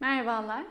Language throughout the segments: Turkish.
Merhabalar.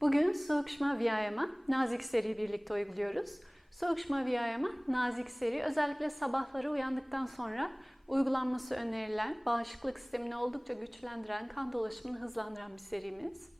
Bugün Sukshma Viyayama nazik seri birlikte uyguluyoruz. Sukshma Viyayama nazik seri özellikle sabahları uyandıktan sonra uygulanması önerilen, bağışıklık sistemini oldukça güçlendiren, kan dolaşımını hızlandıran bir serimiz.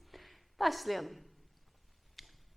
Başlayalım.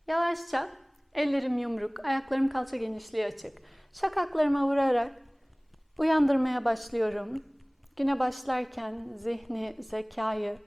Yavaşça ellerim yumruk, ayaklarım kalça genişliği açık. Şakaklarıma vurarak uyandırmaya başlıyorum. Güne başlarken zihni, zekayı,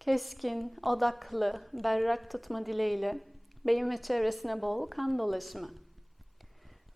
keskin, odaklı, berrak tutma dileğiyle beyin ve çevresine bol kan dolaşımı.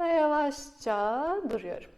Ve yavaşça duruyorum.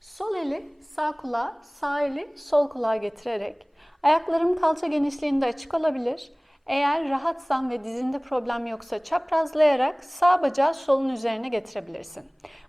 Sol eli sağ kulağa, sağ eli sol kulağa getirerek ayaklarım kalça genişliğinde açık olabilir. Eğer rahatsan ve dizinde problem yoksa çaprazlayarak sağ bacağı solun üzerine getirebilirsin.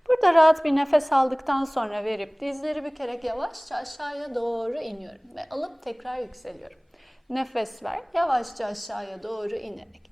Burada rahat bir nefes aldıktan sonra verip dizleri bükerek yavaşça aşağıya doğru iniyorum ve alıp tekrar yükseliyorum. Nefes ver, yavaşça aşağıya doğru inerek.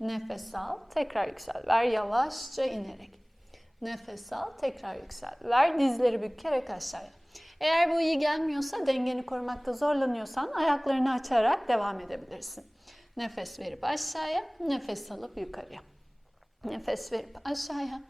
Nefes al, tekrar yüksel. Ver yavaşça inerek. Nefes al, tekrar yüksel. Ver dizleri bükerek aşağıya. Eğer bu iyi gelmiyorsa, dengeni korumakta zorlanıyorsan ayaklarını açarak devam edebilirsin. Nefes verip aşağıya, nefes alıp yukarıya. Nefes verip aşağıya,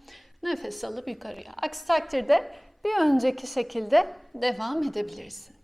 nefes alıp yukarıya. Aksi takdirde bir önceki şekilde devam edebilirsin.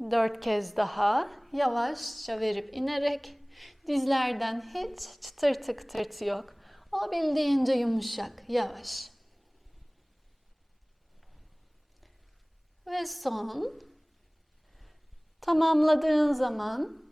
Dört kez daha yavaşça verip inerek dizlerden hiç çıtırtı kıtırtı yok. Olabildiğince yumuşak, yavaş. Ve son. Tamamladığın zaman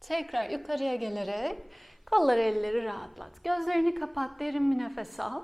tekrar yukarıya gelerek kolları elleri rahatlat. Gözlerini kapat, derin bir nefes al.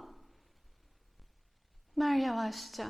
Ver yavaşça.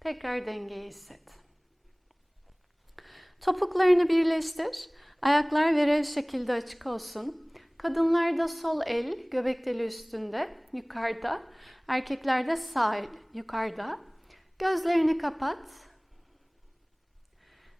Tekrar dengeyi hisset. Topuklarını birleştir. Ayaklar verel şekilde açık olsun. Kadınlarda sol el göbek deli üstünde, yukarıda. Erkeklerde sağ el yukarıda. Gözlerini kapat.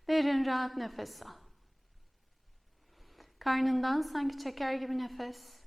Derin rahat nefes al. Karnından sanki çeker gibi nefes.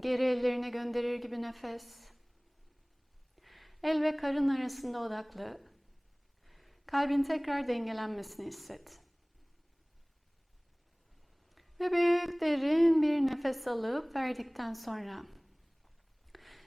Geri ellerine gönderir gibi nefes. El ve karın arasında odaklı. Kalbin tekrar dengelenmesini hisset. Ve büyük derin bir nefes alıp verdikten sonra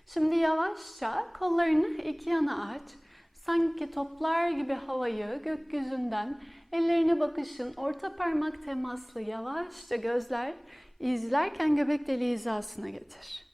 Şimdi yavaşça kollarını iki yana aç. Sanki toplar gibi havayı gökyüzünden ellerine bakışın orta parmak temaslı yavaşça gözler izlerken göbek deliği hizasına getir.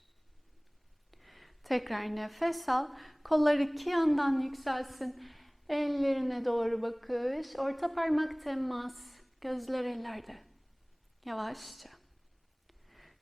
Tekrar nefes al. Kollar iki yandan yükselsin. Ellerine doğru bakış. Orta parmak temas. Gözler ellerde. Yavaşça.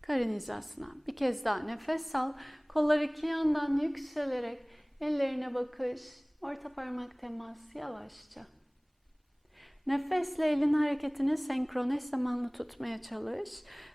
Karın hizasına. Bir kez daha nefes al. Kollar iki yandan yükselerek ellerine bakış. Orta parmak temas. Yavaşça. Nefesle elin hareketini senkrone zamanlı tutmaya çalış.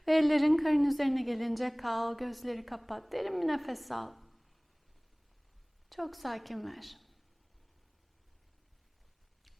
Ve ellerin karın üzerine gelince kal. Gözleri kapat. Derin bir nefes al. Çok sakin ver.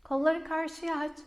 Kolları karşıya aç.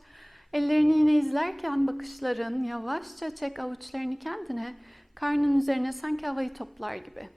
Ellerini yine izlerken bakışların yavaşça çek avuçlarını kendine. Karnın üzerine sanki havayı toplar gibi.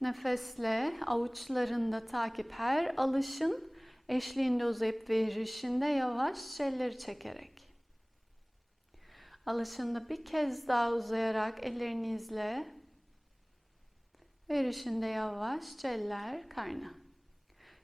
Nefesle avuçlarında takip her alışın eşliğinde uzayıp verişinde yavaşça elleri çekerek. Alışında bir kez daha uzayarak ellerini izle. Verişinde yavaşça eller karna.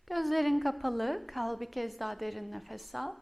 Gözlerin kapalı, kal bir kez daha derin nefes al.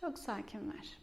Çok sakin ver.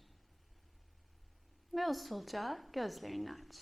Ve usulca gözlerini aç.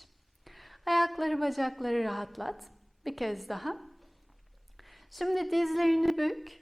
Ayakları, bacakları rahatlat. Bir kez daha. Şimdi dizlerini bük.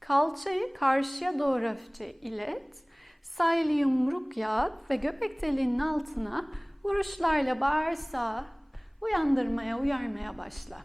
Kalçayı karşıya doğru hafifçe ilet. Sağ yumruk yap ve göbek deliğinin altına vuruşlarla bağırsağı uyandırmaya, uyarmaya başla.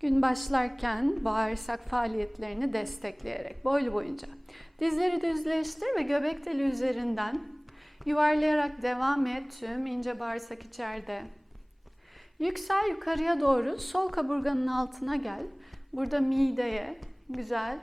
Gün başlarken bağırsak faaliyetlerini destekleyerek boylu boyunca. Dizleri düzleştir ve göbek deli üzerinden yuvarlayarak devam et tüm ince bağırsak içeride. Yüksel yukarıya doğru sol kaburganın altına gel. Burada mideye güzel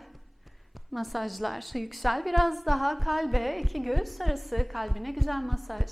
masajlar. Yüksel biraz daha kalbe, iki göğüs arası kalbine güzel masaj.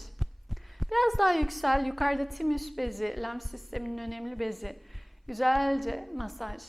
Biraz daha yüksel. Yukarıda timüs bezi, lenf sisteminin önemli bezi. Güzelce masaj.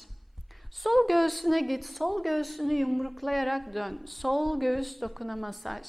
Sol göğsüne git. Sol göğsünü yumruklayarak dön. Sol göğüs dokuna masaj.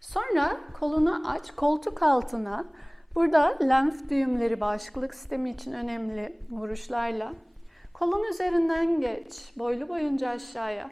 Sonra kolunu aç. Koltuk altına. Burada lenf düğümleri bağışıklık sistemi için önemli vuruşlarla. Kolun üzerinden geç. Boylu boyunca aşağıya.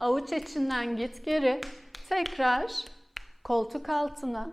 Avuç içinden git geri. Tekrar koltuk altına.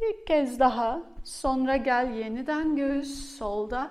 Bir kez daha. Sonra gel yeniden göğüs solda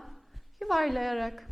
yuvarlayarak.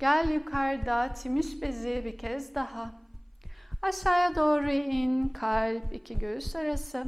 Gel yukarıda timiş bezi bir kez daha. Aşağıya doğru in kalp iki göğüs arası.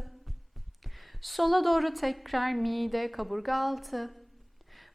Sola doğru tekrar mide kaburga altı.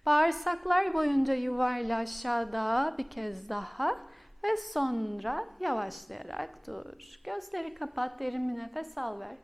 Bağırsaklar boyunca yuvarla aşağıda bir kez daha ve sonra yavaşlayarak dur. Gözleri kapat, derin bir nefes al ver.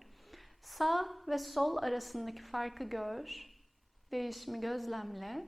Sağ ve sol arasındaki farkı gör. Değişimi gözlemle.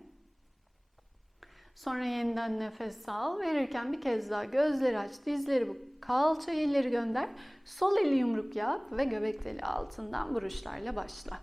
Sonra yeniden nefes al. Verirken bir kez daha gözleri aç, dizleri bu. Kalçayı ileri gönder. Sol eli yumruk yap ve göbek deli altından vuruşlarla başla.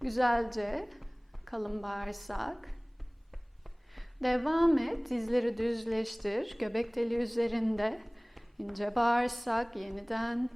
Güzelce kalın bağırsak. Devam et. Dizleri düzleştir. Göbek deli üzerinde. ince bağırsak yeniden.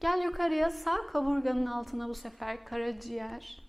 Gel yukarıya sağ kaburganın altına bu sefer karaciğer.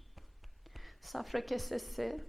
Safra kesesi.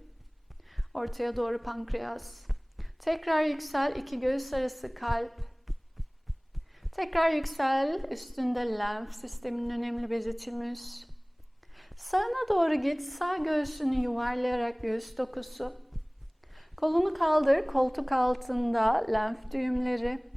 Ortaya doğru pankreas. Tekrar yüksel. iki göğüs arası kalp. Tekrar yüksel. Üstünde lenf sisteminin önemli bezi tümüs. Sağına doğru git. Sağ göğsünü yuvarlayarak göğüs dokusu. Kolunu kaldır. Koltuk altında lenf düğümleri.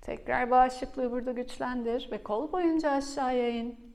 Tekrar bağışıklığı burada güçlendir ve kol boyunca aşağıya in.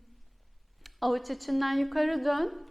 Avuç içinden yukarı dön.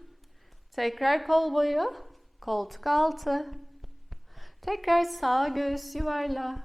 Tekrar kol boyu. Koltuk altı. Tekrar sağ göğüs yuvarla.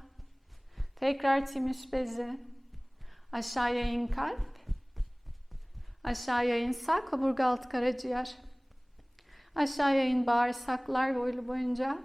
Tekrar timiş bezi. Aşağıya in kalp. Aşağıya in sağ kaburga alt karaciğer. Aşağıya in bağırsaklar boylu boyunca.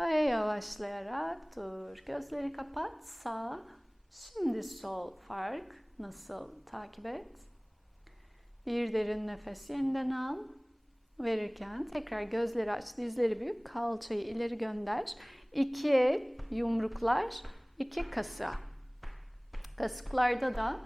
Ve yavaşlayarak dur. Gözleri kapat. Sağ. Şimdi sol fark. Nasıl takip et. Bir derin nefes yeniden al. Verirken tekrar gözleri aç, dizleri büyük, kalçayı ileri gönder. İki yumruklar, iki kasa. Kasıklarda da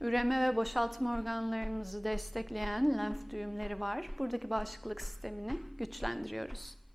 üreme ve boşaltma organlarımızı destekleyen lenf düğümleri var. Buradaki bağışıklık sistemini güçlendiriyoruz.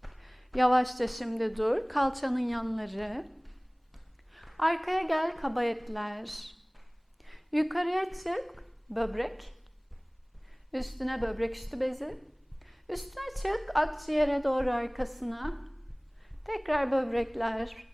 Yavaşça şimdi dur. Kalçanın yanları. Arkaya gel kaba etler. Yukarıya çık. Böbrek. Üstüne böbrek üstü bezi. Üstüne çık. Akciğere doğru arkasına. Tekrar böbrekler.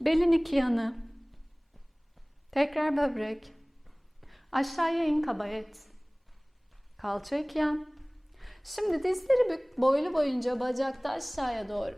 Belin iki yanı. Tekrar böbrek. Aşağıya in kaba et. Kalça iki yan. Şimdi dizleri bük, boylu boyunca bacakta aşağıya doğru.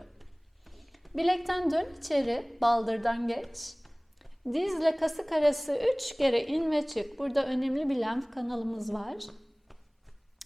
Bilekten dön içeri, baldırdan geç. Dizle kasık arası 3 kere in ve çık. Burada önemli bir lenf kanalımız var.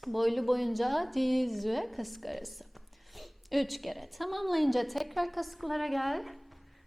Boylu boyunca diz ve kasık arası. 3 kere. Tamamlayınca tekrar kasıklara gel.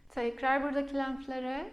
Tekrar buradaki lenflere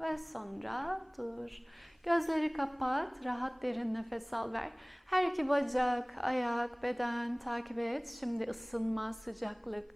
ve sonra dur. Gözleri kapat, rahat derin nefes al ver. Her iki bacak, ayak, beden takip et. Şimdi ısınma, sıcaklık.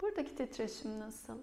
Buradaki titreşim nasıl?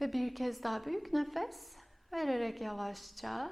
Ve bir kez daha büyük nefes vererek yavaşça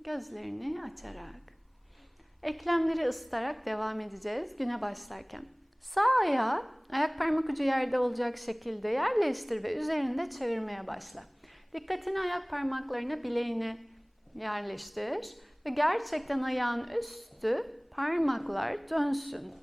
gözlerini açarak. Eklemleri ısıtarak devam edeceğiz güne başlarken. Sağ ayağı ayak parmak ucu yerde olacak şekilde yerleştir ve üzerinde çevirmeye başla. Dikkatini ayak parmaklarına bileğine yerleştir ve gerçekten ayağın üstü parmaklar dönsün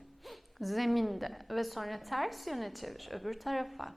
zeminde ve sonra ters yöne çevir öbür tarafa.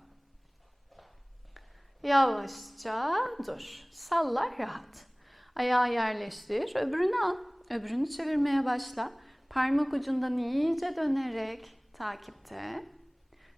Yavaşça dur. Salla rahat. Ayağı yerleştir. Öbürünü al. Öbürünü çevirmeye başla. Parmak ucundan iyice dönerek takipte.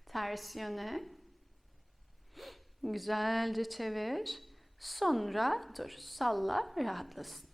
Ters yöne. Güzelce çevir. Sonra dur. Salla rahatlasın.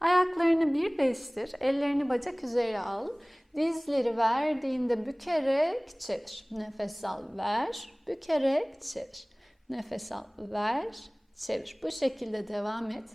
Ayaklarını birleştir. Ellerini bacak üzeri al. Dizleri verdiğinde bükerek çevir. Nefes al, ver. Bükerek çevir. Nefes al, ver. Çevir. Bu şekilde devam et.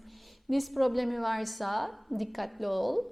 Diz problemi varsa dikkatli ol.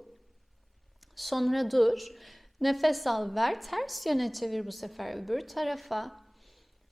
Sonra dur. Nefes al, ver. Ters yöne çevir bu sefer öbür tarafa.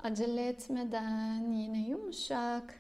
Acele etmeden yine yumuşak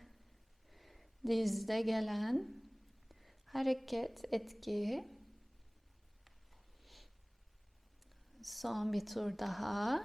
dizde gelen hareket etki. Son bir tur daha.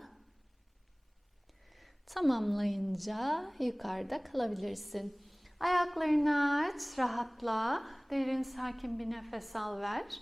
Tamamlayınca yukarıda kalabilirsin. Ayaklarını aç, rahatla. Derin sakin bir nefes al ver.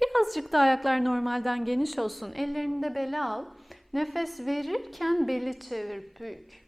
Birazcık da ayaklar normalden geniş olsun. Ellerini de bele al. Nefes verirken beli çevir büyük.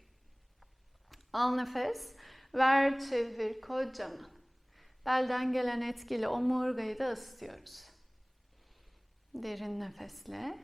Al nefes. Ver çevir kocaman. Belden gelen etkili omurgayı da ısıtıyoruz. Derin nefesle.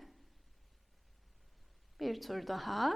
Bir tur daha.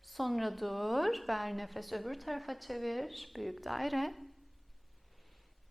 Sonra dur. Ver nefes öbür tarafa çevir. Büyük daire.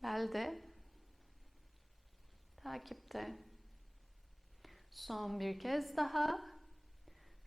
Belde. Takipte. Son bir kez daha.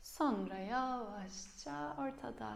Sonra yavaşça ortada.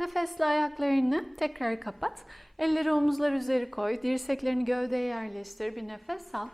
Nefesle ayaklarını tekrar kapat. Elleri omuzlar üzeri koy. Dirseklerini gövdeye yerleştir. Bir nefes al.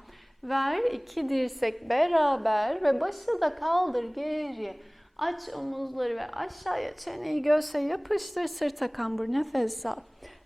Ver iki dirsek beraber ve başı da kaldır geriye. Aç omuzları ve aşağıya çeneyi göğse yapıştır. Sırta kambur nefes al.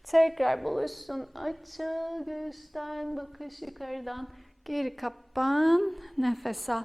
Tekrar buluşsun. Açıl göğüsten bakış yukarıdan. Geri kapan. Nefes al.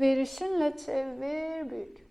Verişinle çevir büyük.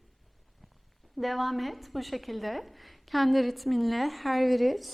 Devam et bu şekilde. Kendi ritminle her veriş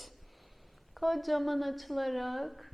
kocaman açılarak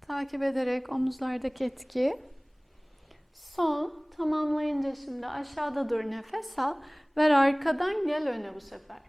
takip ederek omuzlardaki etki. Son tamamlayınca şimdi aşağıda dur nefes al. Ver arkadan gel öne bu sefer.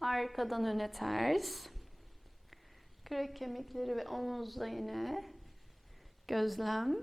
Arkadan öne ters. Kürek kemikleri ve omuzda yine gözlem.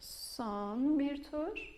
Son bir tur.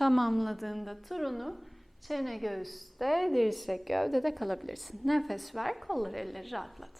Tamamladığında turunu çene göğüste, dirsek gövdede kalabilirsin. Nefes ver, kolları elleri rahatlat.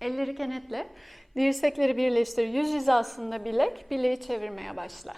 Elleri kenetle, dirsekleri birleştir. Yüz hizasında bilek, bileği çevirmeye başla.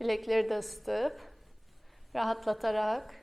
Bilekleri de ısıtıp, rahatlatarak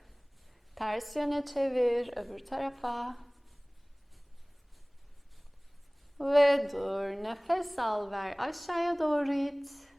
ters yöne çevir, öbür tarafa. Ve dur, nefes al, ver. Aşağıya doğru it.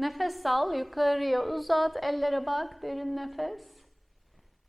Nefes al, yukarıya uzat, ellere bak, derin nefes.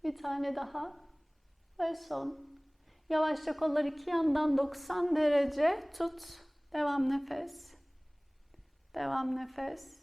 Bir tane daha. Ve son. Yavaşça kollar iki yandan 90 derece tut. Devam nefes. Devam nefes.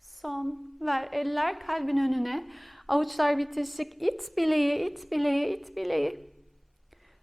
Son. Ver. Eller kalbin önüne. Avuçlar bitişik. İt bileği, it bileği, it bileği.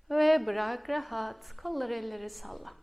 Ve bırak rahat. Kolları elleri salla.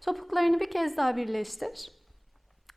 Topuklarını bir kez daha birleştir.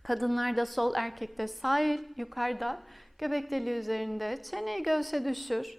Kadınlarda sol, erkekte sağ el yukarıda, göbek deliği üzerinde. Çeneyi göğse düşür.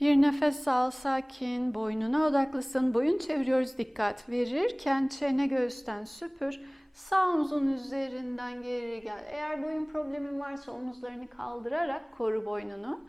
Bir nefes al, sakin, boynuna odaklısın. Boyun çeviriyoruz, dikkat. Verirken çene göğüsten süpür. Sağ omzun üzerinden geri gel. Eğer boyun problemin varsa omuzlarını kaldırarak koru boynunu.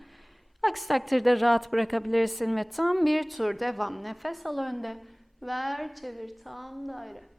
Aksi takdirde rahat bırakabilirsin ve tam bir tur devam. Nefes al önde. Ver, çevir tam daire.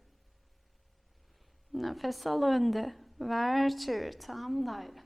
Nefes al önde. Ver, çevir tam daire.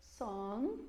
Son.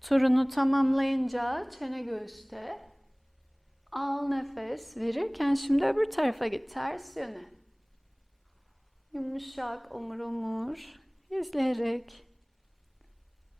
Turunu tamamlayınca çene göğüste. Al nefes. Verirken şimdi öbür tarafa git. Ters yöne. Yumuşak omur omur. İzleyerek.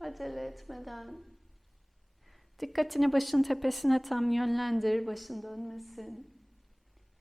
Acele etmeden. Dikkatini başın tepesine tam yönlendir. Başın dönmesin.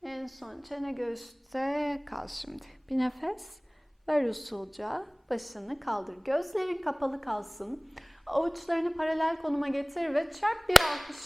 En son çene göğüste kal şimdi. Bir nefes. Ver usulca. Başını kaldır. Gözlerin kapalı kalsın. Avuçlarını paralel konuma getir ve çarp bir alkış.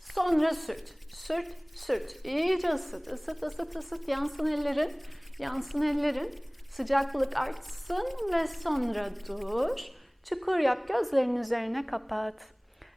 Sonra sürt. Sürt, sürt. İyice ısıt, ısıt, ısıt, ısıt. Yansın ellerin. Yansın ellerin. Sıcaklık artsın ve sonra dur. Çukur yap. Gözlerin üzerine kapat.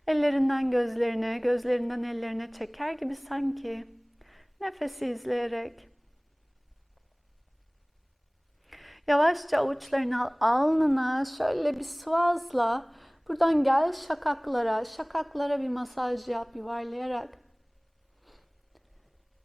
Ellerinden gözlerine, gözlerinden ellerine çeker gibi sanki. Nefesi izleyerek. Yavaşça avuçlarını al, alnına şöyle bir sıvazla. Buradan gel şakaklara, şakaklara bir masaj yap yuvarlayarak.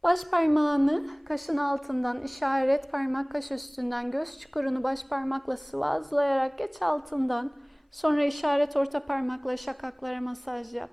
Baş parmağını kaşın altından işaret parmak kaş üstünden göz çukurunu baş parmakla sıvazlayarak geç altından. Sonra işaret orta parmakla şakaklara masaj yap.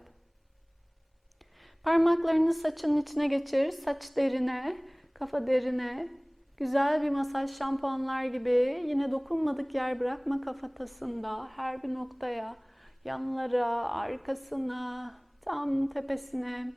Parmaklarını saçın içine geçir. Saç derine, kafa derine. Güzel bir masaj şampuanlar gibi yine dokunmadık yer bırakma kafatasında her bir noktaya, yanlara, arkasına, tam tepesine.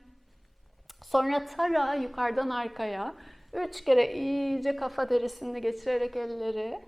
Sonra tara yukarıdan arkaya. Üç kere iyice kafa derisini geçirerek elleri.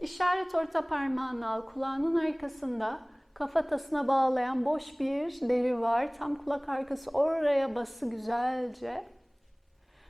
İşaret orta parmağını al. Kulağının arkasında kafatasına bağlayan boş bir deri var. Tam kulak arkası oraya bası güzelce.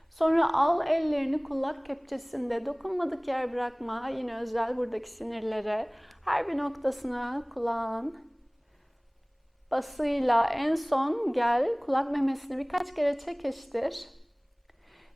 Sonra al ellerini kulak kepçesinde dokunmadık yer bırakma. Yine özel buradaki sinirlere. Her bir noktasına kulağın basıyla en son gel kulak memesini birkaç kere çekiştir.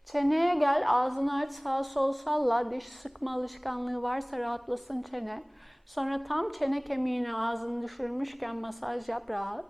Çeneye gel, ağzını aç, sağ sol salla. Diş sıkma alışkanlığı varsa rahatlasın çene. Sonra tam çene kemiğine ağzını düşürmüşken masaj yap rahat.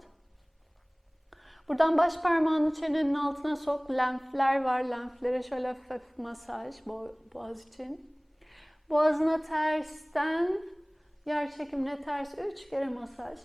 Buradan baş parmağını çenenin altına sok. Lenfler var. Lenflere şöyle hafif hafif masaj boğaz için. Boğazına tersten yer çekimine ters 3 kere masaj.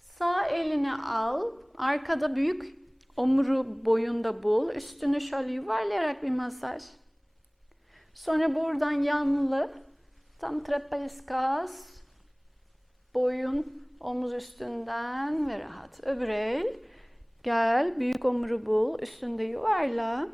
Sağ elini al. Arkada büyük omuru boyunda bul. Üstünü şöyle yuvarlayarak bir masaj. Sonra buradan yanlı tam trapezius boyun omuz üstünden ve rahat. Öbür el gel büyük omuru bul. Üstünde yuvarla.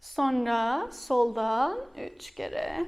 Sonra soldan üç kere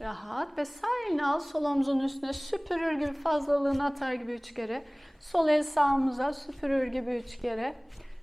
rahat ve sağ elini al sol omzun üstüne süpürür gibi fazlalığını atar gibi üç kere. Sol el sağ süpürür gibi üç kere.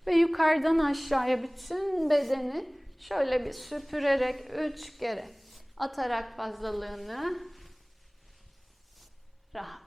Ve yukarıdan aşağıya bütün bedeni şöyle bir süpürerek üç kere atarak fazlalığını rahat.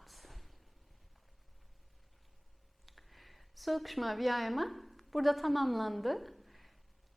Sukşma Viyayama burada tamamlandı.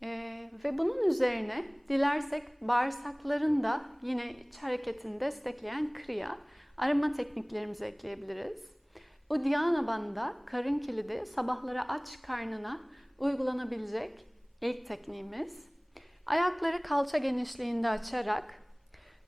Ee, ve bunun üzerine dilersek bağırsakların da yine iç hareketini destekleyen kriya, arama tekniklerimizi ekleyebiliriz. Uddiyana Bandha, karın kilidi sabahları aç karnına uygulanabilecek ilk tekniğimiz. Ayakları kalça genişliğinde açarak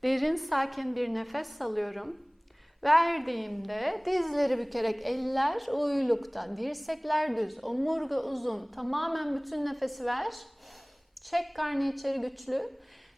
derin sakin bir nefes alıyorum. Verdiğimde dizleri bükerek eller uylukta, dirsekler düz, omurga uzun. Tamamen bütün nefesi ver. Çek karnı içeri güçlü.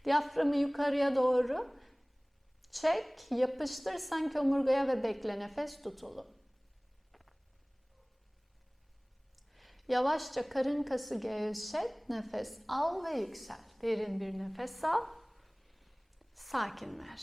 Diyaframı yukarıya doğru. Çek, yapıştır sanki omurgaya ve bekle. Nefes tutulu. Yavaşça karın kası gevşet. Nefes al ve yüksel. Derin bir nefes al. Sakin ver.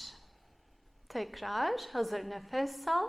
Tekrar hazır nefes al.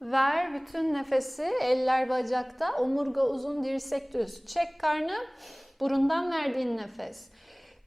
Ver bütün nefesi eller bacakta, omurga uzun, dirsek düz. Çek karnı, burundan verdiğin nefes.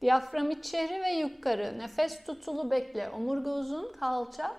Diyafram içeri ve yukarı. Nefes tutulu bekle. Omurga uzun, kalça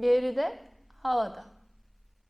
geride, havada.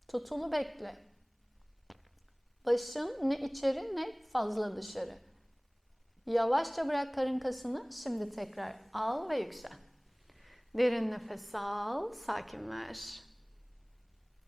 Tutulu bekle. Başın ne içeri ne fazla dışarı. Yavaşça bırak karın kasını. Şimdi tekrar al ve yüksel. Derin nefes al, sakin ver.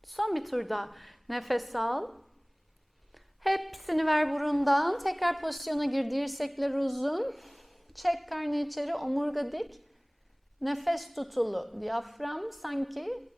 Son bir turda nefes al. Hepsini ver burundan. Tekrar pozisyona gir. Dirsekler uzun. Çek karnı içeri, omurga dik. Nefes tutulu. Diyafram sanki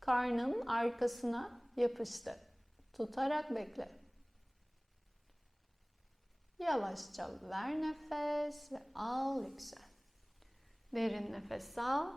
karnın arkasına yapıştı. Tutarak bekle. Yavaşça ver nefes ve al yüksel. Derin nefes al.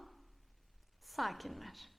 Sakin ver.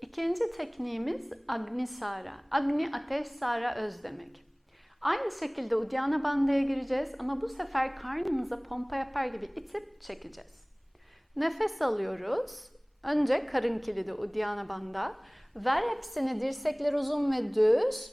İkinci tekniğimiz Agni Sara. Agni ateş, Sara öz demek. Aynı şekilde Uddiyana Bandha'ya gireceğiz ama bu sefer karnımıza pompa yapar gibi itip çekeceğiz. Nefes alıyoruz. Önce karın kilidi Uddiyana Bandha. Ver hepsini dirsekler uzun ve düz.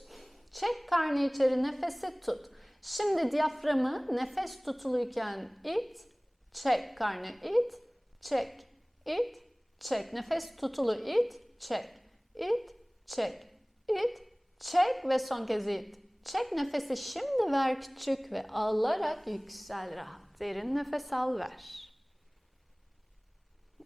Çek karnı içeri nefesi tut. Şimdi diyaframı nefes tutuluyken it, çek karnı it, çek, it, çek. Nefes tutulu it, çek, it, çek, it, çek ve son kez it. Çek nefesi şimdi ver küçük ve alarak yüksel rahat. Derin nefes al ver.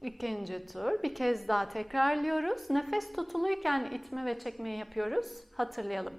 İkinci tur. Bir kez daha tekrarlıyoruz. Nefes tutuluyken itme ve çekmeyi yapıyoruz. Hatırlayalım.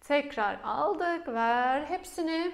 Tekrar aldık. Ver hepsini.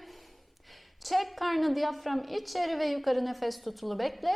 Çek karnı diyafram içeri ve yukarı nefes tutulu bekle.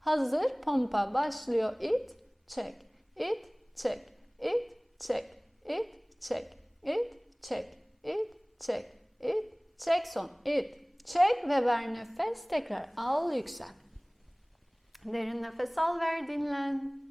Hazır. Pompa başlıyor. İt, çek. İt, çek. İt, çek. İt, çek. İt, çek. İt, çek. İt, çek. Son. İt, çek ve ver nefes. Tekrar al, yüksel. Derin nefes al, ver, dinlen.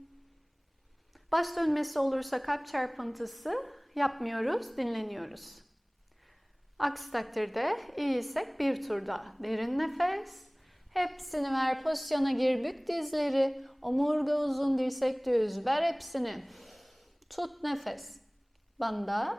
Baş dönmesi olursa kalp çarpıntısı yapmıyoruz, dinleniyoruz. Aksi takdirde iyiysek bir tur daha. Derin nefes. Hepsini ver. Pozisyona gir. Bük dizleri. Omurga uzun, dirsek düz. Ver hepsini. Tut nefes. Banda,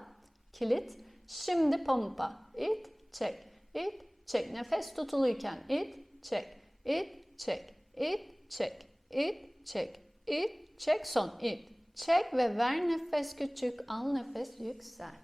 kilit. Şimdi pompa. İt, çek. İt, çek. Nefes tutuluyken it, çek. İt, çek. İt, çek. İt, çek. İt, çek. Son. İt, çek ve ver nefes küçük. Al nefes yüksel.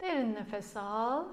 Derin nefes al.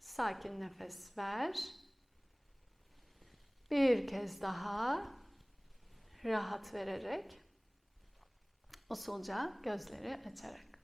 Sakin nefes ver. Bir kez daha rahat vererek usulca gözleri açarak.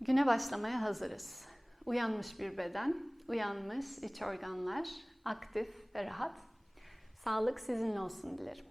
Güne başlamaya hazırız. Uyanmış bir beden, uyanmış iç organlar, aktif ve rahat. Sağlık sizinle olsun dilerim.